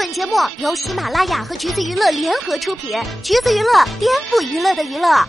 本节目由喜马拉雅和橘子娱乐联合出品，橘子娱乐颠覆娱乐的娱乐。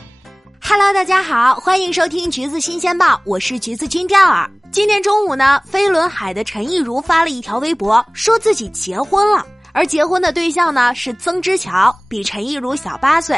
Hello，大家好，欢迎收听橘子新鲜报，我是橘子君钓儿。今天中午呢，飞轮海的陈亦儒发了一条微博，说自己结婚了，而结婚的对象呢是曾之乔，比陈亦儒小八岁。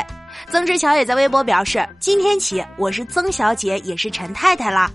曾之乔也在微博表示，今天起我是曾小姐，也是陈太太了。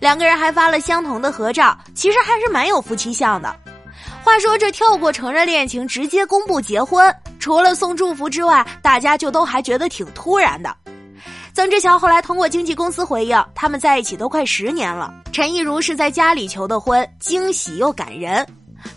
两个人还发了相同的合照，其实还是蛮有夫妻相的。话说这跳过承认恋情，直接公布结婚，除了送祝福之外，大家就都还觉得挺突然的。曾之乔后来通过经纪公司回应，他们在一起都快十年了。陈亦儒是在家里求的婚，惊喜又感人。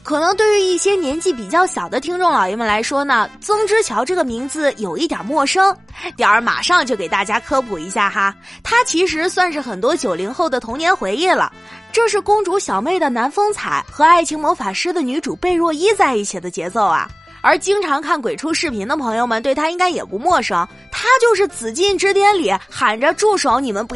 可能对于一些年纪比较小的听众老爷们来说呢，曾之乔这个名字有一点陌生。点儿马上就给大家科普一下哈，他其实算是很多九零后的童年回忆了。这是公主小妹的南风采和爱情魔法师的女主贝若依在一起的节奏啊。而经常看鬼畜视频的朋友们对他应该也不陌生，她就是《紫禁之巅》里喊着“住手，你们不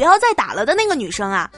要再打了”的那个女生啊。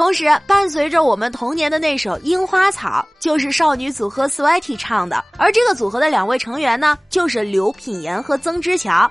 同时，伴随着我们童年的那首《樱花草》，就是少女组合 Sweetie 唱的。而这个组合的两位成员呢，就是刘品言和曾之乔。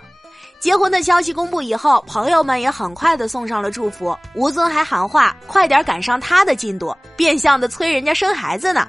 结婚的消息公布以后，朋友们也很快的送上了祝福。吴尊还喊话：“快点赶上他的进度，变相的催人家生孩子呢。”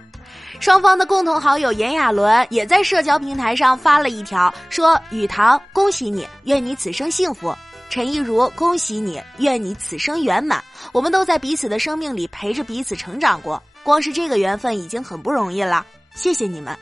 双方的共同好友炎亚纶也在社交平台上发了一条，说：“雨堂，恭喜你，愿你此生幸福。”陈亦儒，恭喜你，愿你此生圆满。我们都在彼此的生命里陪着彼此成长过，光是这个缘分已经很不容易了。谢谢你们。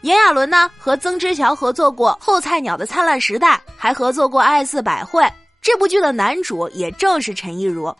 炎亚纶呢，和曾之乔合作过《后菜鸟的灿烂时代》，还合作过《爱似百惠》。这部剧的男主也正是陈亦儒。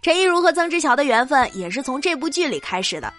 陈亦儒和曾之乔的缘分也是从这部剧里开始的。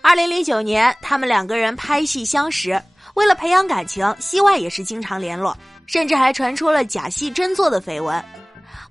二零零九年，他们两个人拍戏相识，为了培养感情，戏外也是经常联络。甚至还传出了假戏真做的绯闻，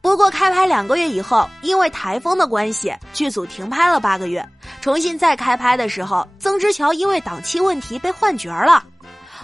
不过开拍两个月以后，因为台风的关系，剧组停拍了八个月。重新再开拍的时候，曾之乔因为档期问题被换角了。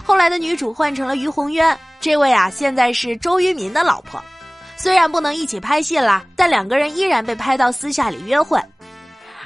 后来的女主换成了于红渊，这位啊现在是周渝民的老婆。虽然不能一起拍戏了，但两个人依然被拍到私下里约会。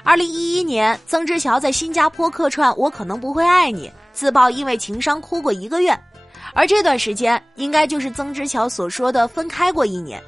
二零一一年，曾之乔在新加坡客串《我可能不会爱你》，自曝因为情伤哭过一个月。而这段时间应该就是曾之乔所说的分开过一年，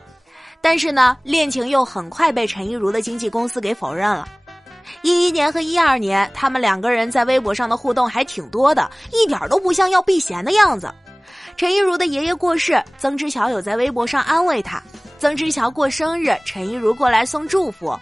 但是呢，恋情又很快被陈亦如的经纪公司给否认了。一一年和一二年，他们两个人在微博上的互动还挺多的，一点都不像要避嫌的样子。陈亦如的爷爷过世，曾之乔有在微博上安慰他；曾之乔过生日，陈亦如过来送祝福。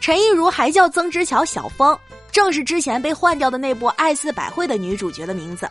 陈亦如还叫曾之乔小峰，正是之前被换掉的那部《爱似百惠》的女主角的名字。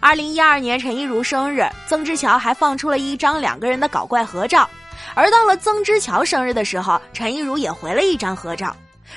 二零一二年陈亦儒生日，曾之乔还放出了一张两个人的搞怪合照，而到了曾之乔生日的时候，陈亦儒也回了一张合照。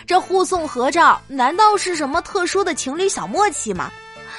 这互送合照，难道是什么特殊的情侣小默契吗？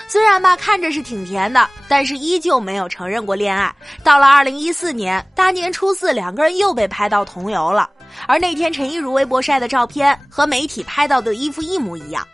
虽然吧，看着是挺甜的，但是依旧没有承认过恋爱。到了二零一四年大年初四，两个人又被拍到同游了，而那天陈亦儒微博晒的照片和媒体拍到的衣服一模一样。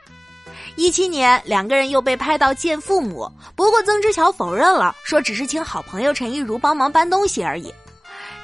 一七年，两个人又被拍到见父母，不过曾之乔否认了，说只是请好朋友陈亦儒帮忙搬东西而已。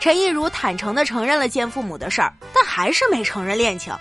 陈亦儒坦诚的承认了见父母的事儿，但还是没承认恋情。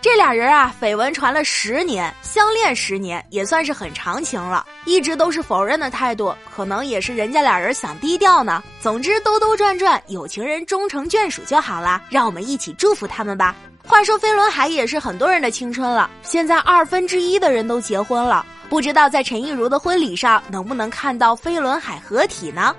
这俩人啊，绯闻传了十年，相恋十年也算是很长情了，一直都是否认的态度，可能也是人家俩人想低调呢。总之，兜兜转转，有情人终成眷属就好啦，让我们一起祝福他们吧。话说飞轮海也是很多人的青春了，现在二分之一的人都结婚了，不知道在陈亦儒的婚礼上能不能看到飞轮海合体呢？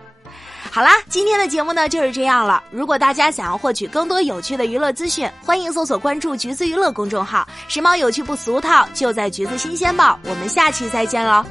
好啦，今天的节目呢就是这样了。如果大家想要获取更多有趣的娱乐资讯，欢迎搜索关注“橘子娱乐”公众号，时髦有趣不俗套，就在“橘子新鲜报”。我们下期再见喽。